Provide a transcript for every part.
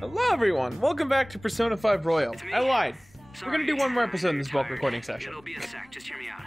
Hello everyone, welcome back to Persona 5 Royal. I lied. Sorry, We're gonna do one more episode in this bulk recording session. It'll be a sec. Just hear me out.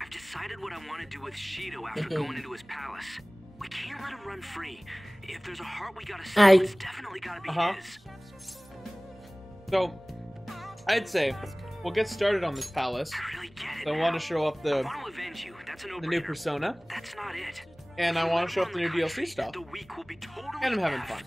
I've decided what I want to do with Shido after going into his palace. We can't let him run free. If there's a heart we gotta sell, Aye. it's definitely gotta be Uh-huh. his. So, I'd say we'll get started on this palace. I really get it. So I now. want to show off the want to avenge you. That's a the new persona, That's not it. and I want to show him off the run new DLC country, stuff. The week will be totally And I'm having fun.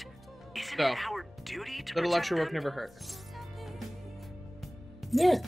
Isn't So, it our duty to Little protect extra work never hurts. Yeah.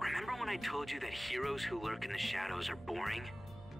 Remember when I told you that heroes who lurk in the shadows are boring?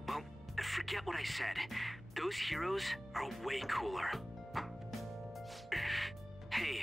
Well, forget what I said. Those heroes are way cooler. Hey,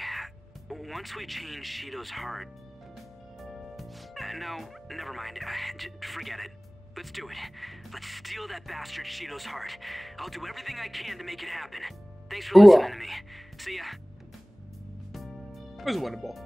once we change Shido's heart. Uh, no, never mind. Uh, j- forget it. Let's do it. Let's steal that bastard Shido's heart. I'll do everything I can to make it happen. Thanks for Ooh. listening to me. See ya. It was winnable.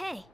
Hey.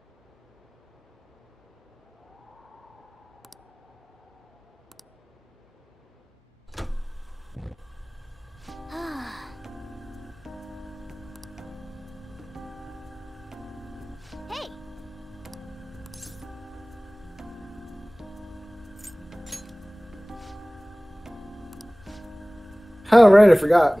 Oh, right, I forgot.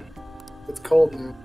It's cold now.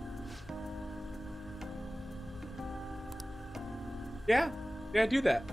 Yeah, yeah, do that.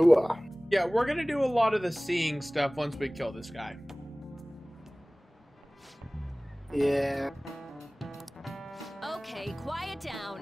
Ooh-ah. Yeah, we're gonna do a lot of the seeing stuff once we kill this guy. Yeah. Okay, quiet down.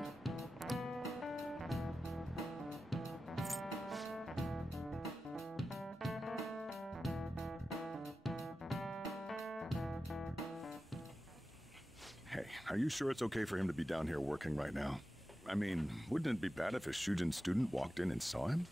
Hey, are you sure it's okay for him to be down here working right now? I mean, wouldn't it be bad if a Shujin student walked in and saw him?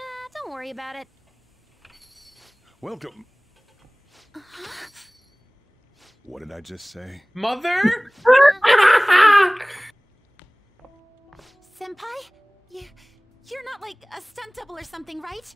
Ah, don't worry about it. Welcome. What did I just say? Mother? Senpai? You, you're not like a stunt double or something, right?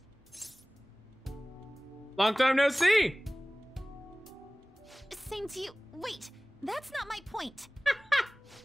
Long time no see. Same to you. Wait, that's not my point.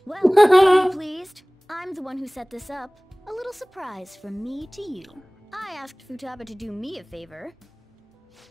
Well, are you pleased? I'm the one who set this up. A little surprise from me to you. I asked Futaba to do me a favor.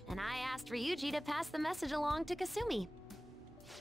And I asked Ryuji to pass the message along to Kasumi.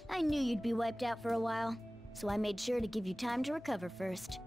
I knew you'd be wiped out for a while, so I made sure to give you time to recover first.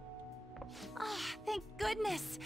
Oh, thank goodness.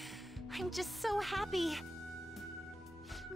I'm just so happy.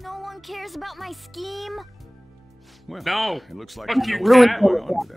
No one cares about my scheme? Well, No. It looks like Fuck you you, know what's cat. on with.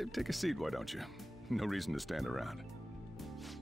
Eh, Take a seat, why don't you? No reason to stand around.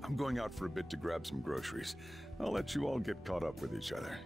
I'm going out for a bit to grab some groceries. I'll let you all get caught up with each other.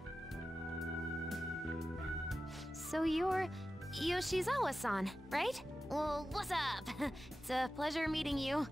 So you're Yoshizawa-san, right? Well, what's up? it's a pleasure meeting you.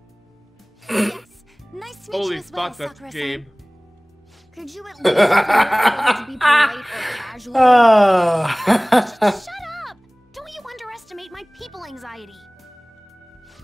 yes, nice to meet Holy you as well, Sakura-san. Gabe. Could you at least to be polite or casual? Ah. Shut up! Don't you underestimate my people anxiety.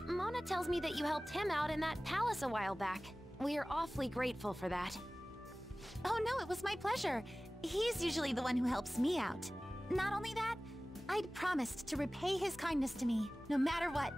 Mona tells me that you helped him out in that palace a while back. We are awfully grateful for that. Oh no, it was my pleasure. He's usually the one who helps me out. Not only that, I'd promised to repay his kindness to me, no matter what.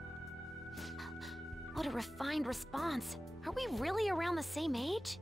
What a refined response. Are we really around the same age?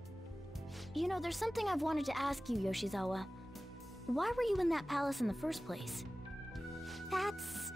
You know, there's something I've wanted to ask you, Yoshizawa. Why were you in that palace in the first place? That's...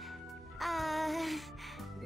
Uh...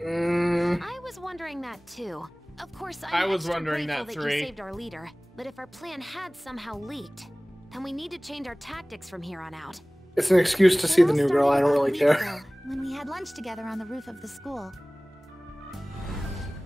Mm, I was wondering that too. Of course, I'm I was extra wondering grateful that, that three. you saved our leader. But if our plan had somehow leaked, then we need to change our tactics from here on out. It's an excuse to see the new girl. I don't really care. When we had lunch together on the roof of the school.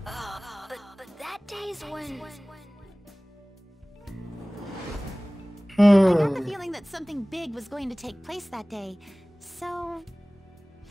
The, days when... I got the Hmm. feeling that something big was going to take place that day. So,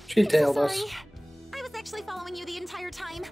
She I'm so tailed us. sorry. I was actually following you the entire time.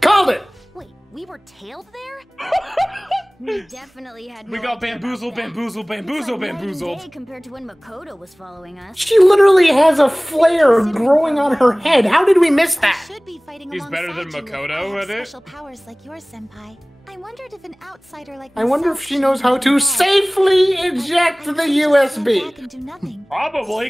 Called it! Wait, we were tailed there? we definitely had We no got idea about bamboozled, that. bamboozled, bamboozled, like bamboozled. compared to when Makoto was following us. She literally has a flare growing on her head. How did we miss I that? should be fighting He's better than alongside you if Makoto I have it. special powers like yours, senpai. I wondered if an outsider like I wonder if she knows how to involved. safely eject I the couldn't just stand back USB. do. Probably,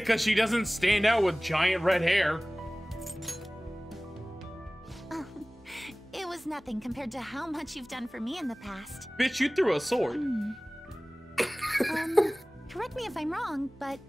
because she doesn't stand out with giant red hair. Was nothing compared to how much you've done for me in the past. Bitch, you threw a sword. Hmm. um, correct me if I'm wrong, but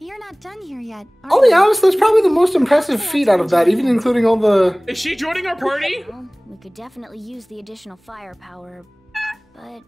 you're not done here yet. are I'll be you? honest, that's probably the most impressive feat out of that, even including all the. Is she joining our party? Well, we could definitely use the additional firepower, but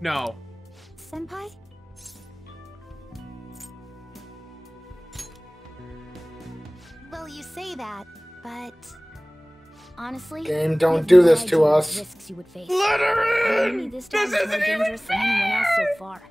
No. Senpai? Well, you say that, but honestly, Game, don't do this to us. Risks you would face. Let her in! this This is more isn't even dangerous than anyone else so fair! far.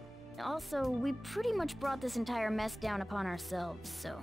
Also, we pretty much brought this entire mess down upon ourselves, so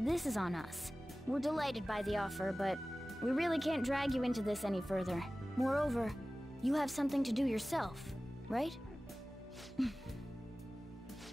this is on us. We're delighted by the offer, but we really can't drag you into this any further. Moreover, you have something to do yourself, right?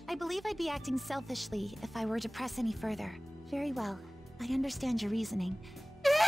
I believe I'd be acting selfishly if I were to press any further. Very well. I understand your reasoning.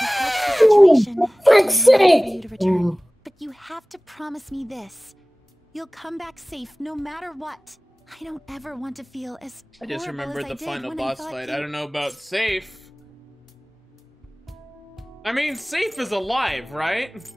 If the situation, frick's for you to return. But you have to promise me this. You'll come back safe no matter what. I don't ever want to feel as I just horrible remembered as I the final when I boss fight. I don't know about safe. I mean, safe is alive, right?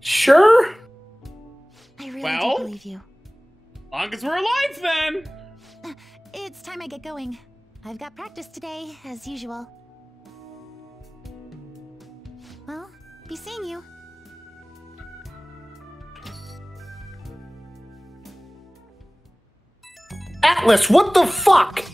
Sure? I really Well? do believe you. Long as we're alive, then. Uh, it's time I get going. I've got practice today, as usual. Well, be seeing you. Atlas, what the fuck?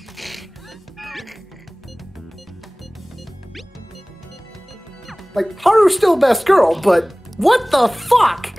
Like, Haru's still best girl, but what the fuck?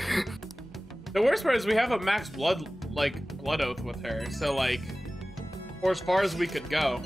The worst part is we have a max blood, like, blood oath with her. So, like, or as far as we could go.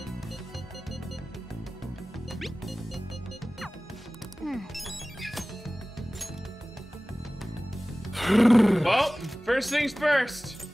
Hmm. well, first things first.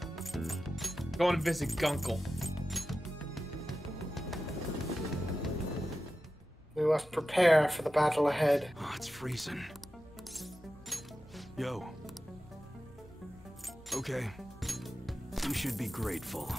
Going to visit Gunkle. We must prepare for the battle ahead. Oh, it's freezing. Yo. Okay. You should be grateful.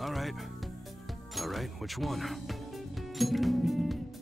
All right. All right, which one?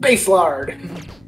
Base lard. Oh,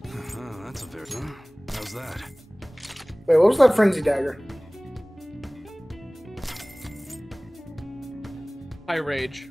uh-huh, that's a very... Huh? How's that? Wait, what was that frenzy dagger? High rage.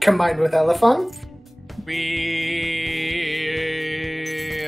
Combined with elephant? We.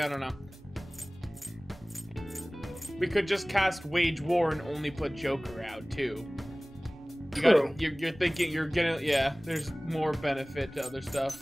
I don't know. We could just cast Wage War and only put Joker out too. You got True. you're, you're thinking you're gonna yeah. There's more benefit to other stuff.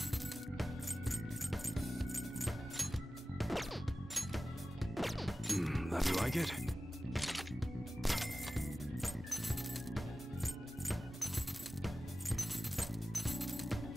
Hmm, that you like it?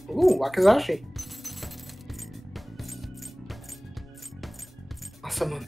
Ooh, Wakizashi. Awesome.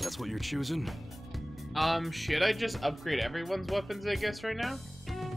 That's what you're choosing? Um, should I just upgrade everyone's weapons? I guess right now.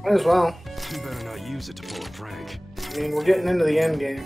Might as well. You better not use it to pull a prank. I mean, we're getting into the end game.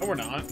No, we're not.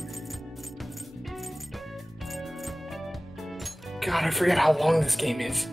God, I forget how long this game is.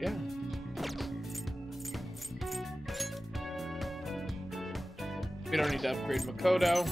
Yeah. We don't need to upgrade Makoto.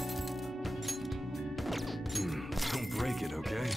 Hmm, don't break it, okay?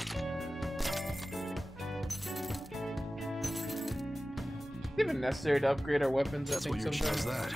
It's even necessary to upgrade our weapons. That's I think you sometimes. that.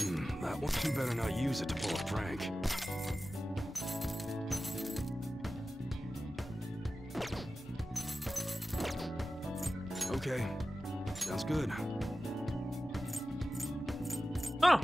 Hmm, that one. You better not use it to pull a prank. Okay. Sounds good. Huh.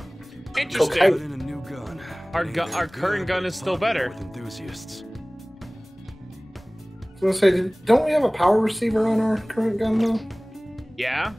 Interesting. Okay. Put in a new gun. Our gu- our current gun is still better. With enthusiasts. I was gonna say, don't we have a power receiver on our current gun though? Yeah,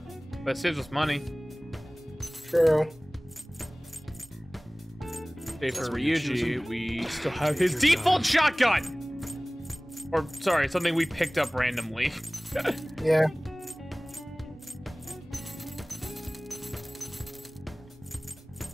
but it saves us money. True. Say for That's what you're Ryuji, we still have his default time. shotgun! Or, sorry, something we picked up randomly. Yeah.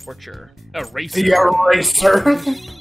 Torture. Eraser. The eraser.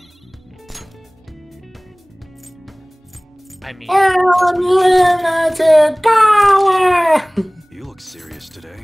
I mean, Unlimited power. You look serious today.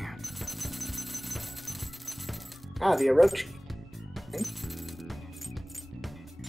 ah, the Orochi.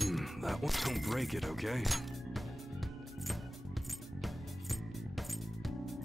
Hmm, that one. Don't break it, okay?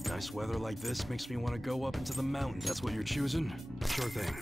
Nice weather like this makes me want to go up into the mountains. That's what you're choosing? Sure thing.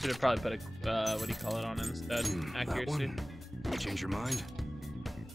should have probably put a, uh, what do you call it on instead? That Accuracy. You change your mind?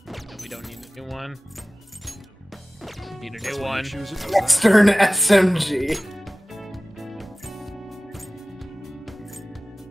No, we don't need a new one. Need a new one. choosing? How's that? Western SMG.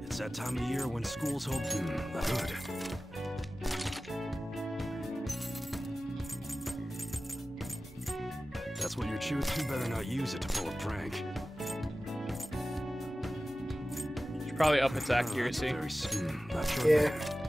It's that time of year when schools hold. Hmm, that good. That's what you're choosing. You better not use it to pull a prank. Should probably up its accuracy. very s- that sure Yeah. thing.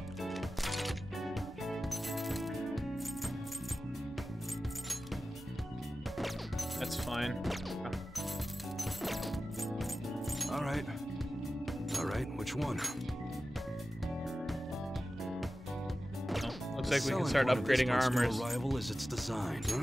Looks like we can start point of this upgrading our personal armors. Arrival is its design. Huh?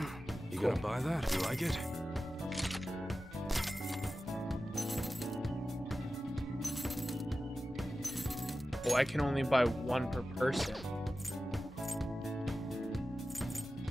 You Cool. gonna buy that? You like it? Oh, I can only buy one per person.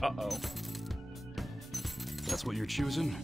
Uh-oh. That's what you're choosing?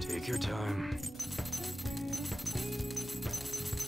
Take your time.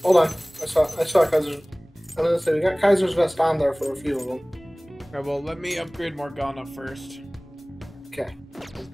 Hold on. I saw. I saw Kaiser's. I was gonna say we got Kaiser's vest on there for a few of them. Alright, well, let me upgrade Morgana first. Okay.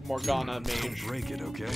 Morgana Don't break it, okay?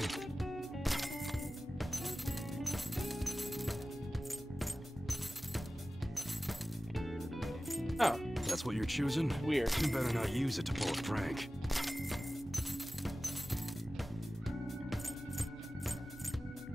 Oh, That's what you're choosing? weird. You better not use it to pull a prank.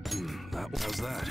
Hmm, that how's that?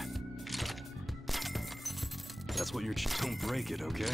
That's what you're ch- don't break it, okay?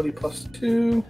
Agility plus two.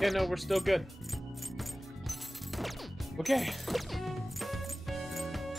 Yeah, no, we're still good. Okay.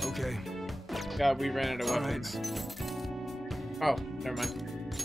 Okay. God, we ran out of All right. weapons. Oh, never mind.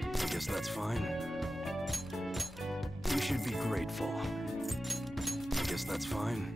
I guess that's fine. You should be grateful. I guess that's fine.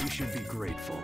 You should be grateful.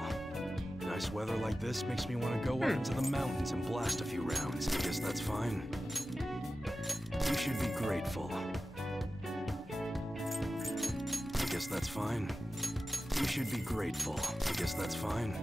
Nice weather like this makes me want to go up hmm. into the mountains and blast a few rounds. I guess that's fine. You should be grateful. I guess that's fine. You should be grateful. I guess that's fine.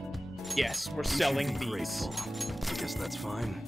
Yes, we're You selling be these. grateful. I guess that's fine.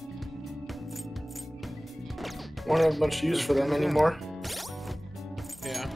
Won't have much use for them anymore. Yeah.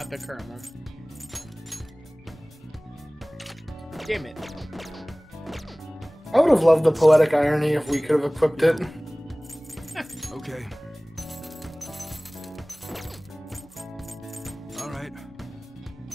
At the current one. Damn it. I would have loved the poetic irony if we could have equipped it. Okay. All right.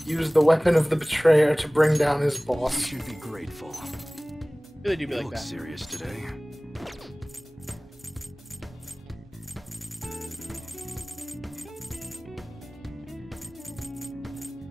Use the weapon of the betrayer to bring down his boss. You boss. should be grateful. Really do You be like look that. serious today.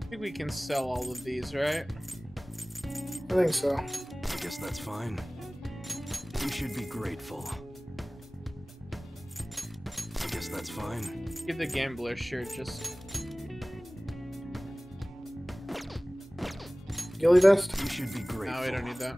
I think we can sell all of these, right? I think so. I guess that's fine. You should be grateful. I guess that's fine. Give the gambler shirt just Gilly vest? You should be grateful. no, we don't need that.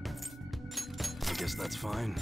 I guess that's fine.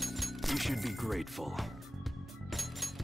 You should be grateful.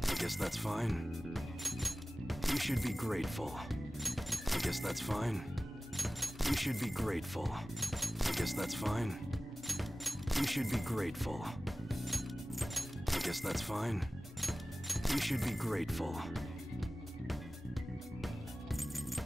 I guess that's fine. You should be grateful. I guess that's fine. You should be grateful. I guess that's fine. You should be grateful. I guess that's fine. You should be grateful.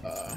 Uh,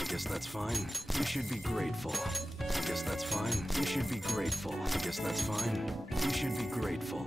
I guess that's fine. You should be grateful. I guess that's fine. You should be grateful. I guess that's fine. You should be grateful.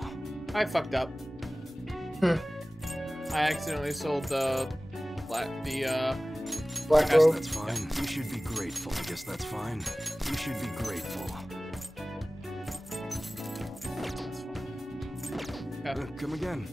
I fucked up. Hmm. I accidentally sold the la- the uh Black I guess robe. that's fine. You should be grateful. I guess that's fine. You should be grateful. Yeah, Uh, come again.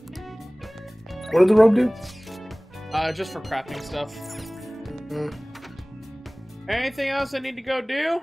What did the robe do? uh just for crafting stuff. Hmm. Anything else I need to go do?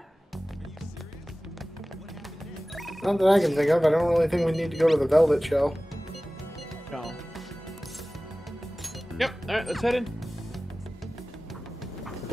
Not that I can think of. I don't really think we need to go to the Velvet Show. No. Yep. All right, let's head in.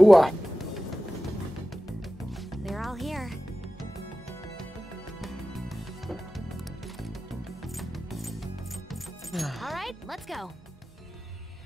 Ooh, ah. Let's go.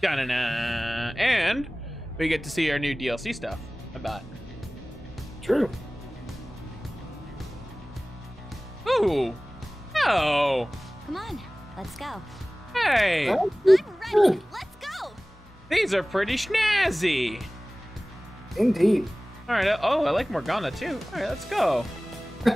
Da-na-na. And we get to see our new DLC stuff. About. True. Ooh. Oh. Come on, let's go. Hey. I'm ready. Let's go. These are pretty snazzy. Indeed. All right. Oh, I like Morgana too. All right, let's go.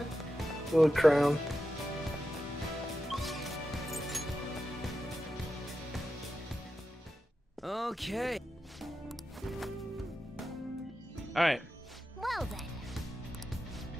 Little crown. Okay. All right. Well then.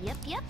Yep, yep.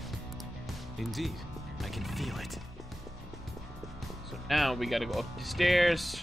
Indeed. I can feel it. So now we gotta go up the stairs.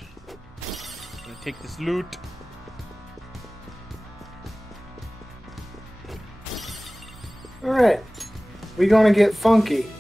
Gonna take this loot. All right. We gonna get funky.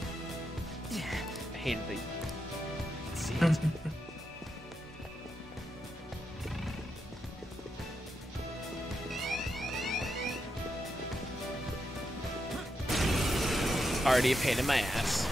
I Already a pain in my ass.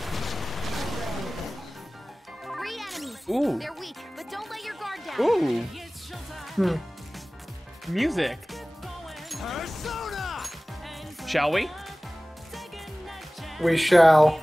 Three enemies. Ooh. They're weak, but don't let your guard down. Ooh. Hmm. Music. Shall we? We shall.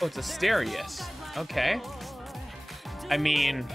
Oh, it's Asterius. Okay. I mean,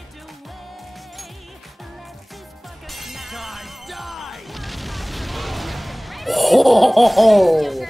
Oh,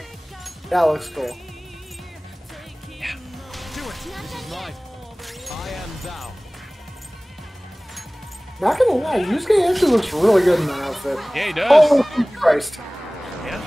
that looks cool. Do it. This is mine. I am thou. Not gonna lie, Yusuke actually looks really good in that outfit. yeah, he does. Oh Christ! Yeah.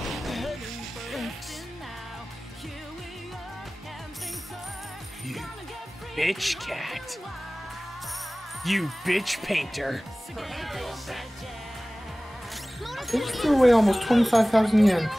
You bitch cat. You bitch painter. They just threw away almost twenty-five thousand yen.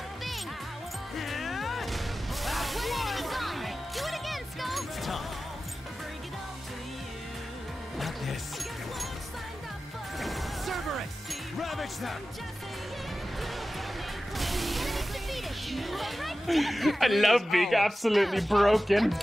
Ravage them! I love being absolutely broken.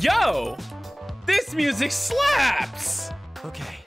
Yo! This music slaps! Okay.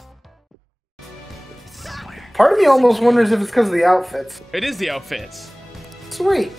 Part of me almost wonders if it's because of the outfits. It is the outfits. Sweet.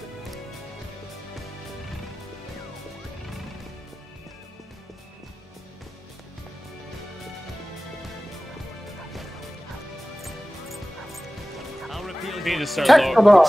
We need to start lowering.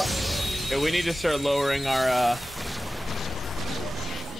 Yeah, we need to start lowering our uh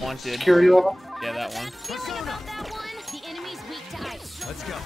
wanted. Security level. Yeah, that one. That one, the enemy's weak to ice. Let's go.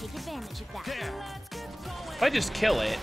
Take advantage of that. There. If I just kill it,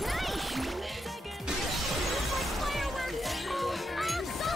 Nice! Fireworks! Oh, so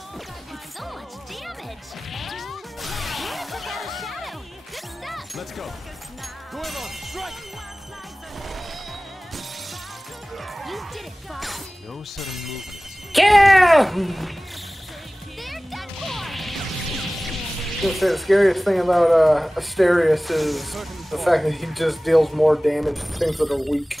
No sudden movements. Yeah! They're done for! I was say the scariest thing about uh, Asterius is the fact that he just deals more damage to things that are weak.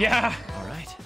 yeah, All right.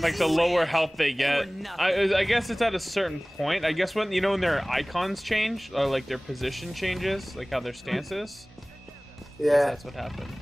like the lower health they get. I, I guess it's at a certain point. I guess when you know when their icons change, or like their position changes, like how their stance is. Yeah. That's what happened.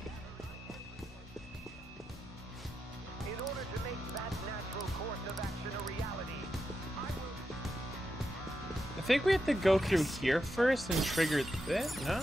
Think we have to go through here first and trigger this. No.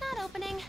Not opening.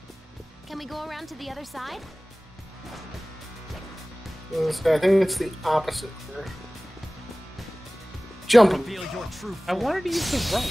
Can we go around to the other side? This guy, I think it's the opposite here. Jumping. Reveal your true I wanted to use the rope.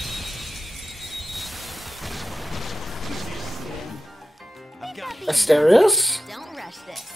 I've Asterius? Don't rush this.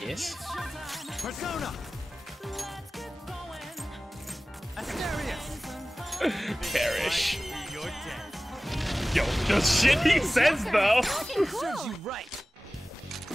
Yes. Persona. Perish. Yo, the shit he says though. Looking cool. Serves you right.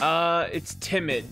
Uh, it's timid.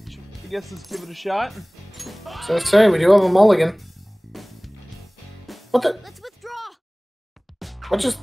I guess let's give it a shot. So I say, we do have a mulligan. What the? Let's withdraw. What just?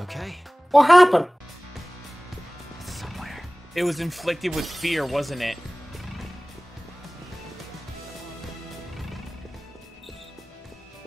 Okay. What happened? Somewhere. It was inflicted with fear, wasn't it?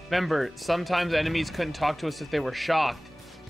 Remember, sometimes enemies couldn't talk to us if they were shocked.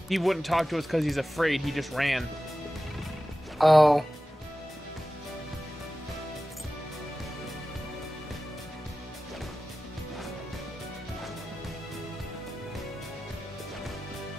He wouldn't talk to us because he's afraid. He just ran. Oh.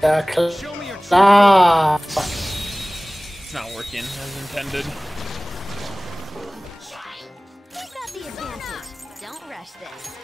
Yeah, Show me your ah, fuck. It's not working as intended. Advantage. Don't rush this.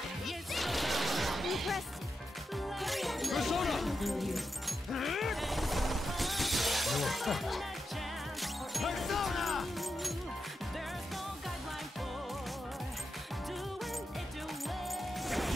Impressive.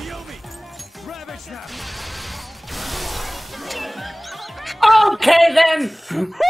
Yomi. Ravage now. Okay then.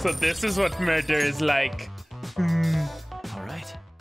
So this is what murder is like.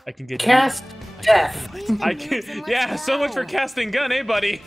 I can get Cast death. I can. Yeah, so much for casting gun, eh, buddy?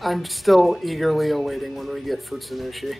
I'm still eagerly awaiting when we get Futsunushi.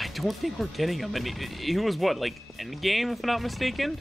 I don't think we're getting him. And he, he was what, like endgame, if I'm not mistaken.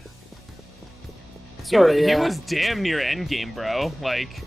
He, Sorry, he yeah. was damn near endgame, bro. Like,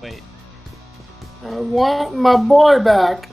wait. I want my boy back.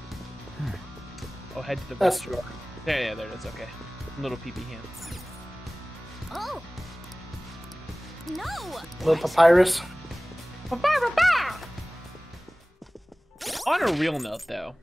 Oh, head to the That's true. Yeah, yeah, there it is. Okay, little peepee hand. Oh. No. Little papyrus. On a real note, though,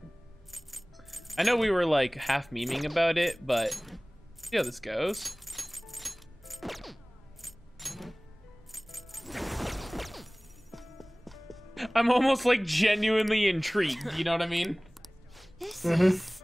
I know we were like half memeing about it, but see how this goes. I'm almost like genuinely intrigued. You know what I mean? This Mhm. is.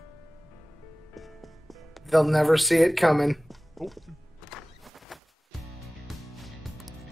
They'll never see it coming.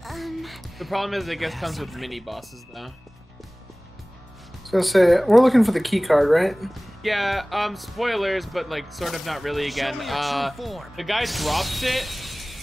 Um. The problem is, I guess, comes with mini bosses, though. I was gonna say we're looking for the key card, right? Yeah, um, spoilers, but like sort of not really again. Show me your Uh, the guy drops it,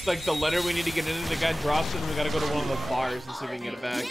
like the letter we need to get into. The guy drops it, and we gotta go to one of the bars and see if we can get it back.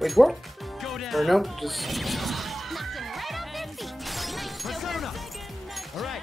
Wait, what? Or no, just All right.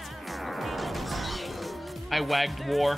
I wagged war.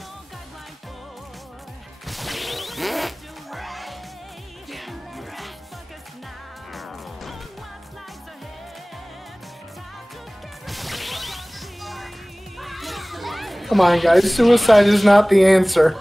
come on, guys. Suicide is not the answer.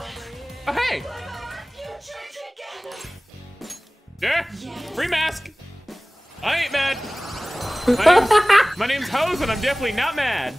Name's Hose, and I'm definitely not mad.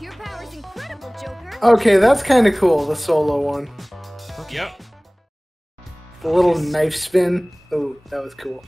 Your power's incredible, Joker. Okay, that's kind of cool. The solo one, Yep. the little knife spin. Oh, that was cool.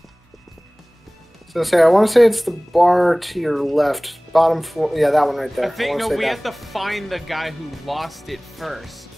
So say I want to say it's the bar to your left, bottom floor. Yeah, that one right there. I think wanna no, we that. have to find the guy who lost it first.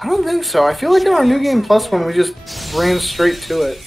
I don't think so. I feel like in our new game plus one, we just ran straight to it.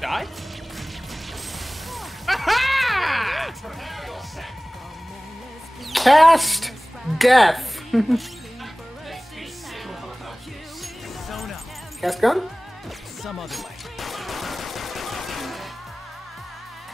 Die? Aha! Cast death. Cast gun. Some other way.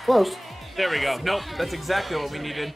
Close. There we go. Nope, that's exactly what we needed.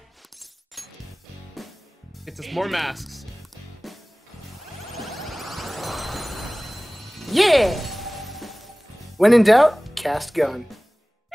Gets us more masks. Yeah. When in doubt, cast gun.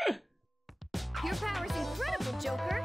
Your power's incredible, Joker.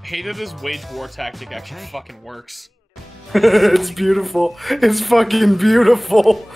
I hate that this wage war tactic actually Okay. fucking works. it's beautiful. It's fucking beautiful.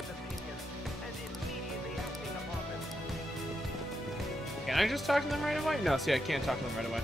Just talk to them right away? No, see, I can't talk to them right away.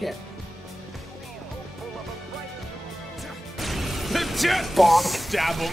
Yeah. Bonk. Stab them.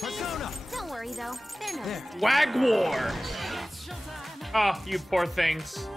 Persona. Don't worry, though. They're no There. Wag war. Oh, you poor things.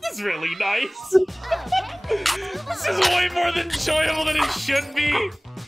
This is really nice. this is way more than enjoyable than it should be.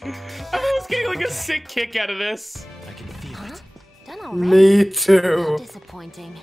I'm almost getting like a sick kick out of this. I can feel it. Done already. Me too. Disappointing.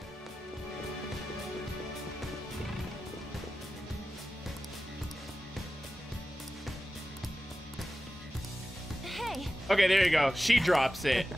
Hey, Okay, there you go. She drops it.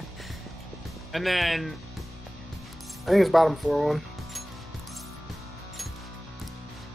And then I think it's bottom floor one.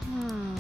I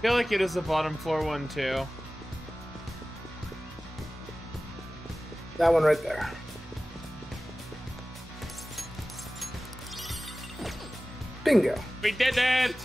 feel like it is the bottom floor one too. That one right there. Bingo. We did it!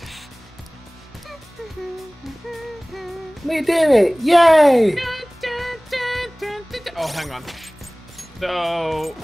We did it! Yay! Oh, hang on. So,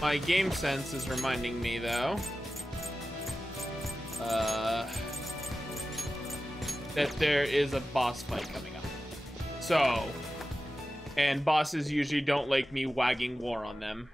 my game sense is reminding me though. Uh, that there is a boss fight coming up. So, and bosses usually don't like me wagging war on them.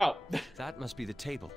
Oh, That must be the table.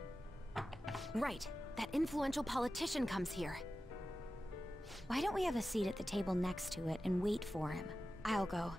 right. That influential politician comes here. Why don't we have a seat at the table next to it and wait for him? I'll go.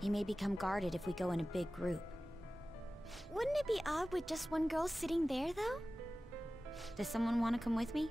He may become guarded if we go in a big group. Wouldn't it be odd with just one girl sitting there, though? Does someone want to come with me?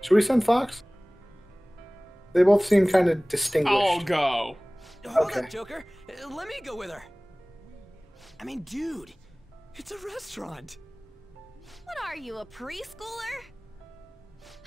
Should we send Fox? They both seem kind of distinguished. I'll go. Hold Okay. up, Joker. Uh, Let me go with her. I mean, dude, it's a restaurant. What are you, a preschooler?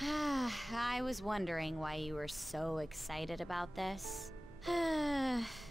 I was wondering why you were so excited about this.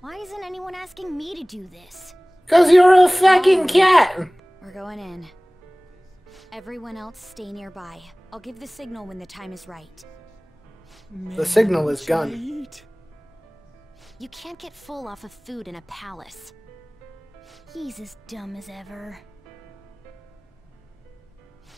why isn't anyone asking me to do this? Cause you're a fucking cat! We're going in. Everyone else stay nearby. I'll give the signal when the time is right. The signal is gun. Jade. You can't get full off of food in a palace. He's as dumb as ever.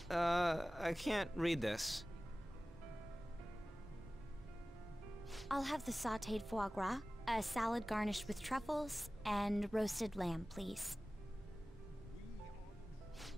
Uh, I can't read this. I'll have the sauteed foie gras, a salad garnished with truffles, and roasted lamb, please.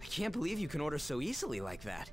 I can't believe you can order so easily like that.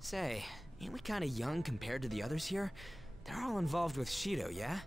Say, ain't we kinda young compared to the others here? They're all involved with Shido, yeah?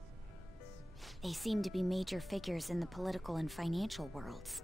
They seem to be major figures in the political and financial worlds.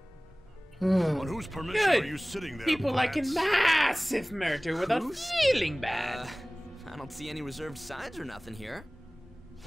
Hmm. On whose permission Good. are you sitting there, People like in massive murder without Who's? feeling bad. Uh, I don't see any reserved signs or nothing here.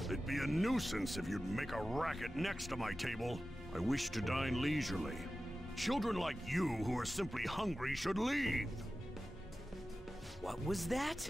It'd be a nuisance if you'd make a racket next to my table. I wish to dine leisurely. Children like you who are simply hungry should leave. What was that?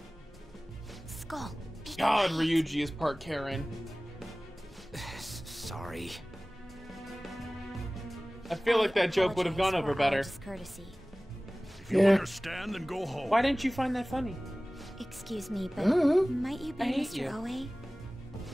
Skull, be God. Ryuji is part Karen. S- Sorry. I feel like that joke would have gone over better. Discourtesy. If you Yeah. understand, then go home. Why didn't you find that funny? Excuse me, but Mhm. might you be Mr. you. Oe?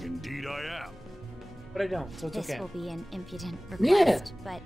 Indeed I am. But I don't, so it's This okay. will be an impudent Yeah. request, but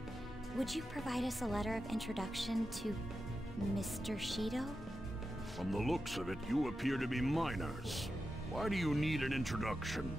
would you provide us a letter of introduction to Mr. Shido? From the looks of it, you appear to be minors. Why do you need an introduction?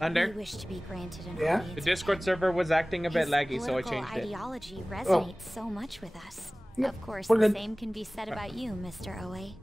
Under. We wish to be granted an Yeah? The Discord server was acting a bit His laggy, so I political changed it. ideology oh. resonates so much with us. Yep, of course, we're the same can be said about you, Mr. Oe.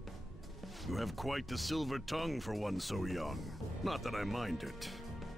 You have quite the silver tongue for one so young. Not that I mind it.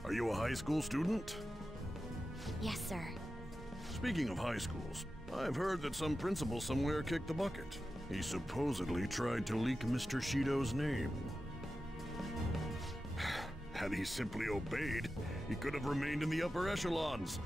Are you a high school student? Yes, sir. Speaking of high schools, I've heard that some principal somewhere kicked the bucket. He supposedly tried to leak Mr. Shido's name. Had he simply obeyed, he could have remained in the upper echelons.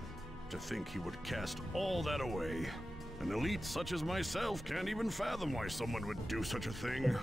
To think he would cast all that away. An elite such as myself can't even fathom why someone would do such a thing.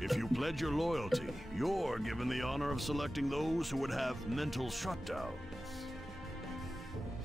If you pledge your loyalty, you're given the honor of selecting those who would have mental shutdowns.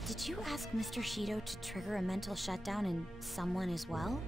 Did you ask Mr. Shido to trigger a mental shutdown in someone as well?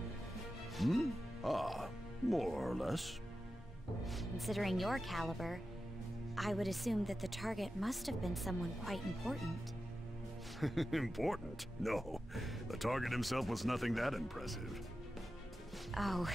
Hmm? Ah, more or less. Considering your caliber, I would assume that the target must have been someone quite important. Important? No. The target himself was nothing that impressive. Oh,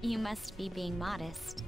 you must be being modest.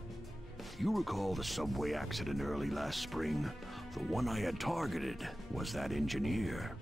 You recall the subway accident early last spring? The one I had targeted was that engineer.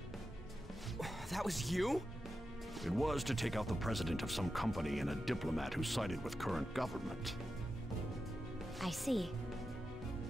That was you? It was to take out the president of some company and a diplomat who sided with current government. I see.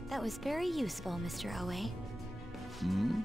That was very useful, Mr. Oe. Hmm?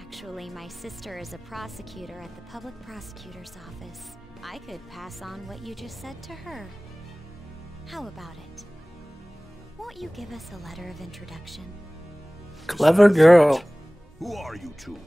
Actually, my sister is a prosecutor at the public prosecutor's office. I could pass on what you just said to her. How about it? Won't you give us a letter of introduction? Clever girl. Who are you two?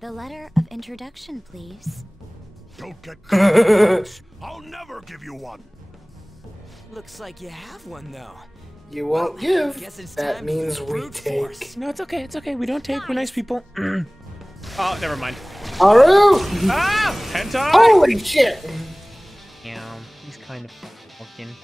The letter of introduction, please. Don't get confidence. I'll never give you one. Looks like you have one though. You won't give. Guess it's That time means for we brute take. force. No, it's okay. It's okay. We don't take. We're nice people. oh, never mind. Haru! Ah, hentai. Holy shit! Yeah, he's kind of fucking.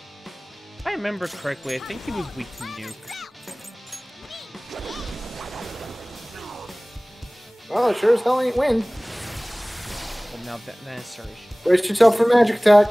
If I remember correctly, I think he was weak to nuke. Well, it sure as hell ain't win. Well, now that, that is sorry. Brace yourself for magic attack.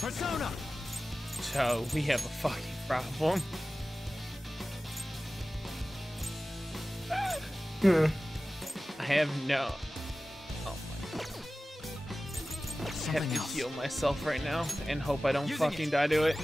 Persona! So we have a fucking problem. Hmm. I have no. Oh my god. I have to else. heal myself right now and hope I don't Using fucking it. die to it.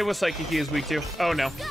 It was Psychic he is weak to. Oh no. Go.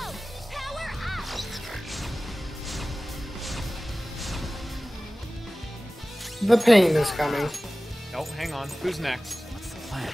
Power up. The pain is coming. Oh, hang on. Who's next? What's the plan?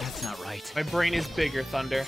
That's not right. My brain is bigger, Thunder.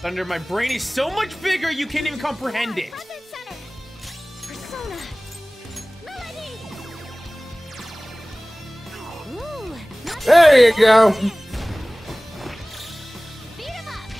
Thunder, my brain is so much bigger you can't even comprehend it. There you go. Beat him up.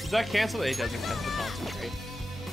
Does that cancel? It doesn't cancel the concentrate.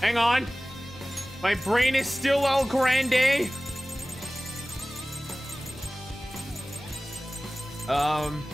Hang on. My brain is still all Grande. Um,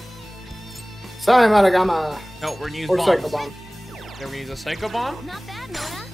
Sorry, Maragama. no, we're gonna use Or bombs. Psycho Bomb. We're gonna use a Psycho Bomb. Not bad, Nona.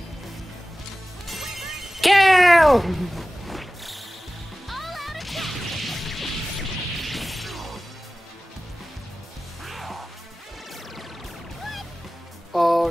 Kill!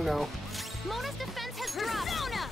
Oh no. Mona's defense has dropped. Persona.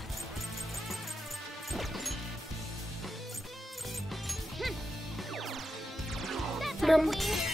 That's our queen.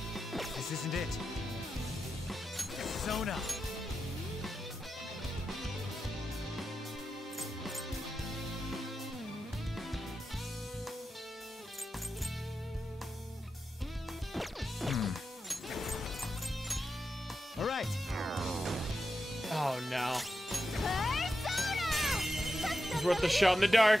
Worth shot in the dark.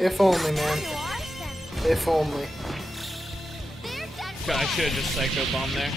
If only, man. If only. God, I should have just psycho bomb there.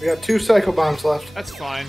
We got two psycho bombs left. That's fine.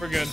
We're good.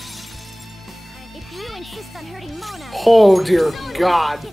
If you insist on hurting Mona, Oh dear Mona God.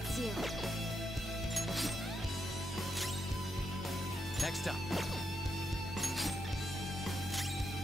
Next up.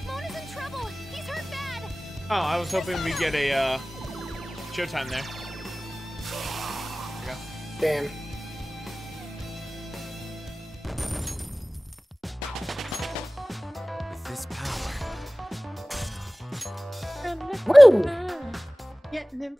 Mona's in trouble. He's hurt bad. Oh, I was hoping we'd get a uh, showtime there. There Damn.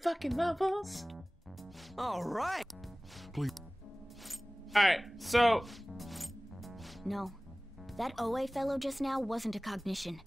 Fucking levels. All right. All right, so No, that Oe fellow just now wasn't a cognition.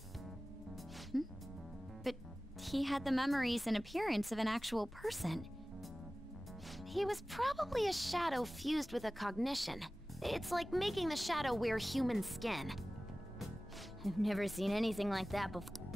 Hmm? But he had the memories and appearance of an actual person. He was probably a shadow fused with a cognition. It's like making the shadow wear human skin. I've never seen anything like that before.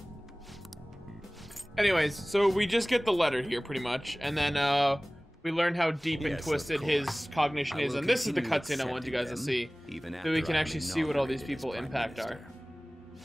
Anyways, so we just get the letter here pretty much, and then uh, we learn how deep and Yes, of twisted his cognition is, and this is the cutscene I want you guys to see, them, even so we can I'm actually see what all these people Prime impact are.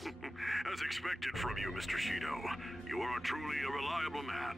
As expected from you, Mr. Shido. You are truly a reliable man.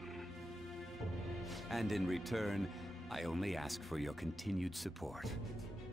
And in return, I only ask for your continued support.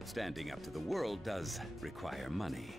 Standing up to the world does require money.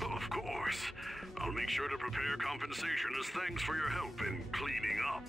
Of course. I'll make sure to prepare compensation as thanks for your help in cleaning up.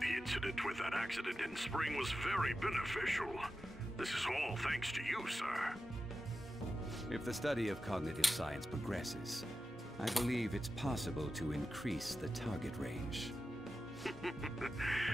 The incident with that accident in spring was very beneficial. This is all thanks to you, sir. If the study of cognitive science progresses, I believe it's possible to increase the target range.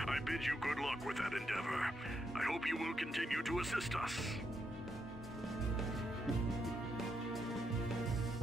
I bid you good luck with that endeavor. I hope you will continue to assist us.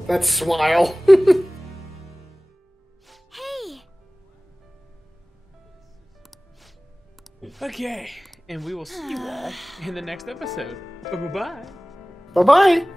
That smile. Hey, Okay, and we will see you all in the next episode. Bye bye. bye bye.